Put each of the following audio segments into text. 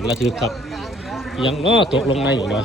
สั่นระทึกครับ ยังน้อตกลงในอยู่เนาะ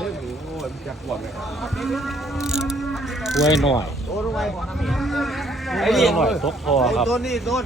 กล้วยหน่อยโอ้รู้ไหมกล้วยหน่อยตกทอครับต้นนี่ต้น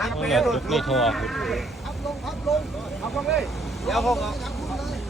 หักกไปล้วยหน่แล้อวยตกในทอครับเอาไปเลยเดี๋ยวเขา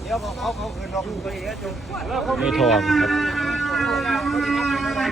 เดี๋ยวเขาเขาคืนเราไปเองจนในทอครับ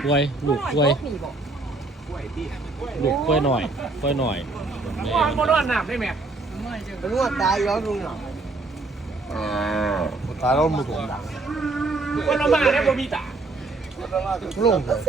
กล้วยลูกกล้วยลูกกล้วยหน่อยกล้วยหน่อยแม่บ่นอนน้ำได้ไหมรู้ว่าตายแล้วลุงอะ ตายแล้วมือผมดังคนเรามาได้บ่มีตาลุงเลย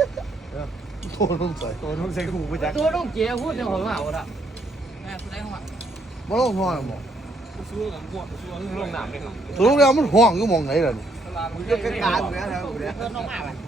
ตัวลุงใส่ตัวลุงใส่หูไปจักตัวต้องเจียพูดจังหวะว่าเอาละมาลงห้องหมอลงน้ำได้ครับตัวลุงแล้วมันห้องอยู่มองไหนล่ะนี่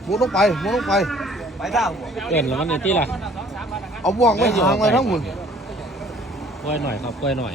มุดลงไปมุดลงไปไปท่าเอิ้นแล้วมันนี่ที่ล่ะเอาบ่วงไว้หางไว้ทั้งหมดกล้วยหน่อยครับกล้วยหน่อย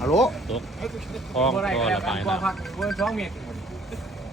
ฮัลโหลตกคลองบ่ได้ทอแล้ระวบายบ่น้พักบ่สองเมตร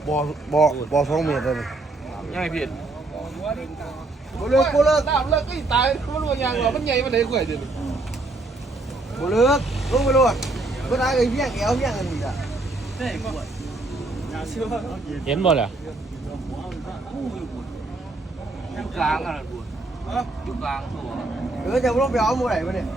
บ่บ่บ่สองเมตรเลยยังไงพี่บ่เลิกบ่เลิกน้ำเลิกก็ตายมันว่ายังว่ามันใหญ่มันได้กว่าเดี๋ยวบ่เลิกลงไปโลดบ่ได้ไอ้เพี้ยงแอวเพี้ยงกันนี่ล่ะำเห็นบ่ล่ะอยู่กลางอะบุญอยู่กลางตัวเออจะบ่ลงไปเอาหมู่ไหนมาเนี่ย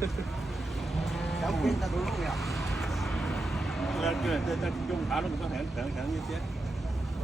จำ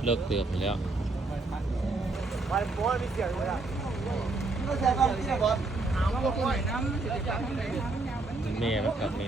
เลิกเตือไปแล้วไปบ่มีเสียงเลยอะก็ใส่บ้านที่ไหนบ่แม่มันครับแม่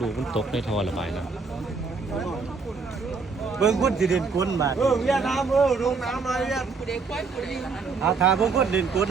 ลูกมันตกในทอระบายน้เบิ่งคนสิเด่นกุนบาดเออเวียดนามเออลงน้ำมาเวียดอาถาเบิ่งคนเด่นกุน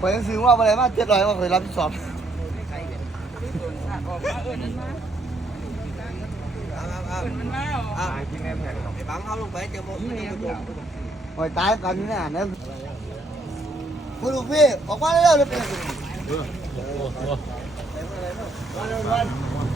ข่อยยังซื้อว่าบ่ได้มา700ว่าข่อยรับผิดชอบปล่อยตายกันนี่น่ะเนี่ยคุณลูกพี่ออกมาเร็วๆเลยเป็นำโอ้โห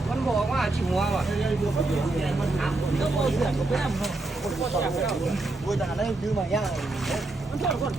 มันบอกว่าชิหัวว่ะกูจะได้ซื้อมาย่าง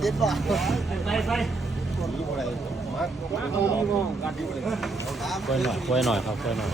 เจ็ดบาทกล้วยหน่อยกล้วยหน่อยครับกล้วยหน่อย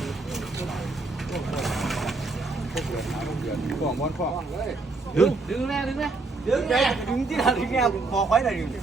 ดึงดึงแน่ดึงแน่ดึงแกดึงที่ไหนดึงเนี่ยบอกไว้หน่อยดึงดึง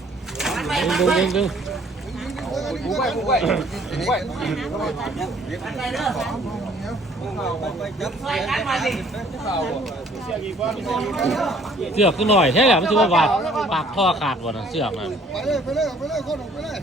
ดึงดึง กูไว้กูไว้กูไว้เสือกขึ้นหน่อยแท้แหละมันถือว่าบาดปากท่อขาดหมดนะเสือกนั่นไปเลยไปเลยไปเลยคนออกไปเลย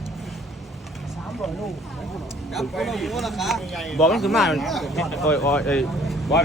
สามร้อยลูกจับคนละหัวละขาบอกมันขึ้นมาโอ้ยโอ้ยเอ้ยบอล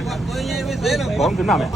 บอกมันขึ้นมาไหมก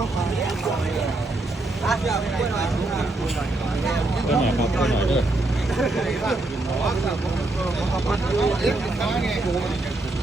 ล้วยหน่อยครับกล้วยหน่อยเด้อ แ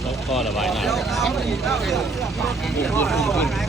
ล้วท่อระบายน้ำนี่ละนี่นี่นี่มันหน่อยม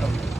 ัน